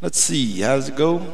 Let's see, how does it go? Hell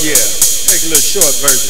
yeah. Take a little short version.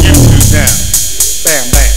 YouTube down. Bam, bam.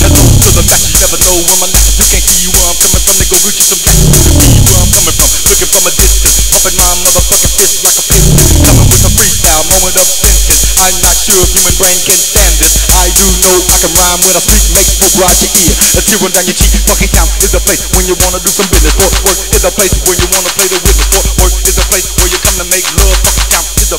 Hello to the match, you never know where my is. You can't see where I'm coming from. They go root you some gas. You see where I'm coming from. Looking from a distance. Pumping my motherfucking fist like a piston. Coming with a freestyle, moment of sentence. I'm not sure if human brain can stand this. I do know I can rhyme when I speak, make smoke right your ear. A tear run down your cheek. Funky Town is the place when you wanna do some business. Fort Worth is the place where you wanna play the witness. Fort Worth is the place where you come to make love. Funky Town is the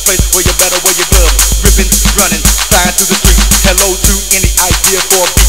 place where you better wear your gloves. Ripping, running, flying through the streets. Hello to any idea for a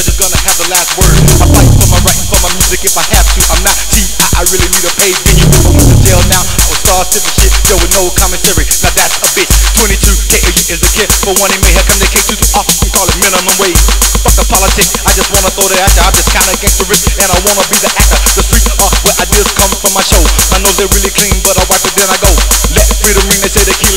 judge is gonna have the last word. I fight for my right, for my music if I have to. I'm not T.I. I really need a paid venue. If I went to jail now, Sipping shit. Yo, with no commissary. Now that's a bitch. 22 KOU is a kid. For one, he may have come to K to the office and call it minimum wage. Fuck the politics, I just wanna throw the actor. I'm just kinda gangsterist and I wanna be the actor. The streets are where ideas come from my show. I know they're really clean, but I wipe it then I go. Let freedom ring, they say they kill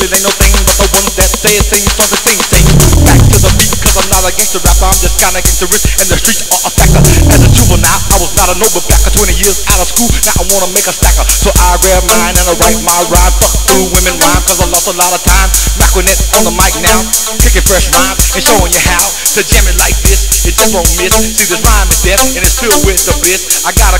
it, ain't no thing, but the ones that say it sing something sing sing. Back to the beat, cause I'm not a gangster rapper, I'm just kinda gangsterist and the streets are a factor. As a juvenile, I was not a noble blacker, 20 years out of school, now I wanna make a stacker. So I grab mine and I write my rhyme, fuck through women rhyme, cause I lost a lot of time. Macking it on the mic now, kicking fresh rhymes and showing you how to jam it like this. It just won't miss. See, this rhyme is death and it's filled with the bliss. I gotta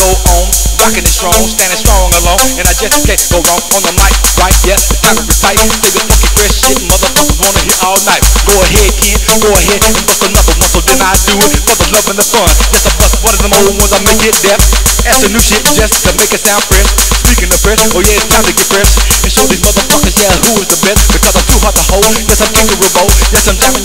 go on, rocking it strong, standing strong alone, and I just can't go wrong on the mic, right? Yes, the time to recite. Say this funky fresh shit, motherfuckers wanna hear all night. Go ahead, kid, go ahead and bust another one. So then I do it for the love and the fun. Yes, I bust one of them old ones, I make it deaf. Add some new shit just to make it sound fresh. Of oh yeah, it's time to get fresh and show these motherfuckers, yeah, who is the best? Because I'm too hot to hold. Yes, I'm capable. Yes, I'm jamming.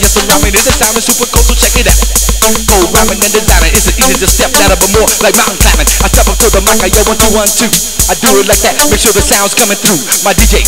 Yes, I'm rhyming. This is sounding super cool, so check it out. Go rhyming and designing. It's easy to step out of but more like mountain climbing. I step up to the mic, I yell one two one two. I do it like that. Make sure the sound's coming through. My DJ,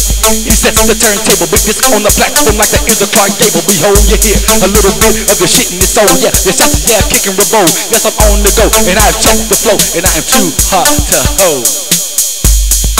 he sets the turntable. Big disc on the platform like the end of Clark Gable. Behold, you hear a little bit of the shit in this soul. Yeah, the shots is yeah, kicking revolt. Yes, I'm on the go, and I've checked the flow, and I am too hot to hold.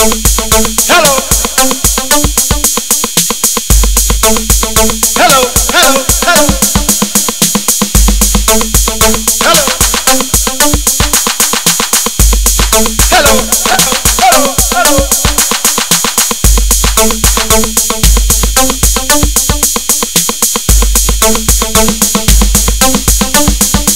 Hello. Hello,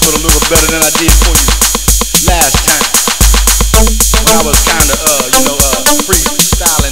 Put a little better than I did for you last time. I was kinda, uh, you know, uh,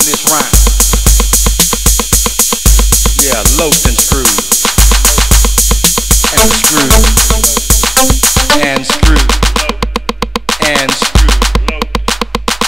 this rhyme. Yeah, loafed and screwed. And screwed. And screwed. And screwed.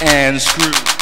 And screwed.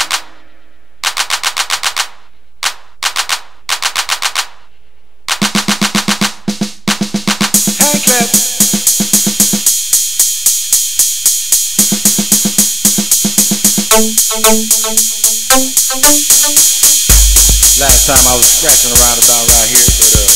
Last time I was scratching around about right here, but uh, I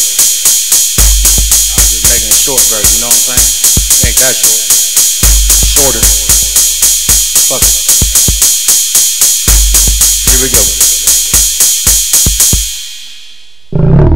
was just making a short version. You know what I'm saying? Ain't that short. Shorter. Fuck it. Here we go.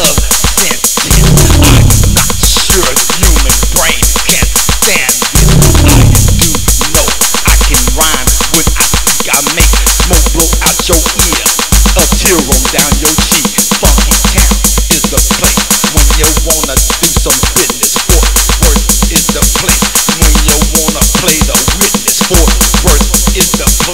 of senses. I'm not sure a human brain can stand this. I do know I can rhyme what I speak. I make smoke blow out your ear, a tear roll down your cheek.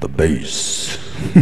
The bass.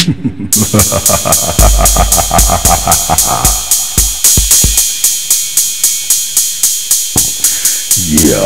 yeah.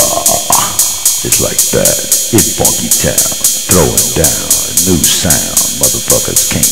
It's like that in Funky Town. Throw it down, a new sound. Motherfuckers can't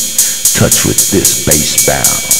touch with this bass bounce.